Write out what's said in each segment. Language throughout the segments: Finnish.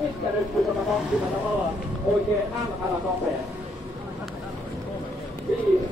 Pitkä nyt 120 alas. Oikein ML nopea. Viisi.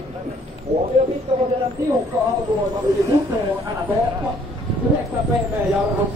Huomio pitkä vasena tiukka alkuvoima yli putoo, älä tolppa. Yhdeksän pehmeä jarru.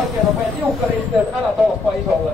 Oikein nopea tiukka risteys, älä tolppa isolle.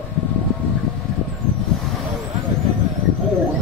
Kuusi.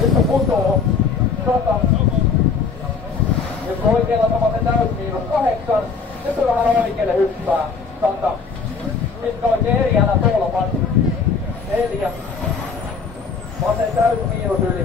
Nyt se putoo. Oikealla samaten täys miinus kahdeksan. Nyt on vähän oikealle hyppää. Sata. Sitten oikein eri älä tolpan. Neljä. Vasen täys miinus yli.